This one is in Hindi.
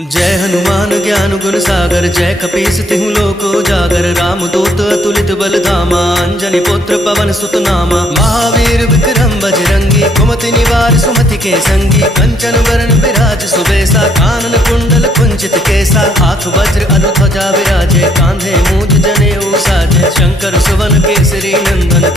जय हनुमान ज्ञान गुण सागर, जय कपीस तिहु लोको जागर, राम दूत अतुलित बल धामा अंजनी पुत्र पवन सुत नामा महावीर विक्रम बजरंगी, कुमति निवार सुमति के संगी, कंचन वरण विराज सुबेसा, कानन कुंडल कुंचित केसा, हाथ वज्र अनुध्वजा विराजे, कांधे मूज जने साजे, शंकर सुवन केसरी नंदन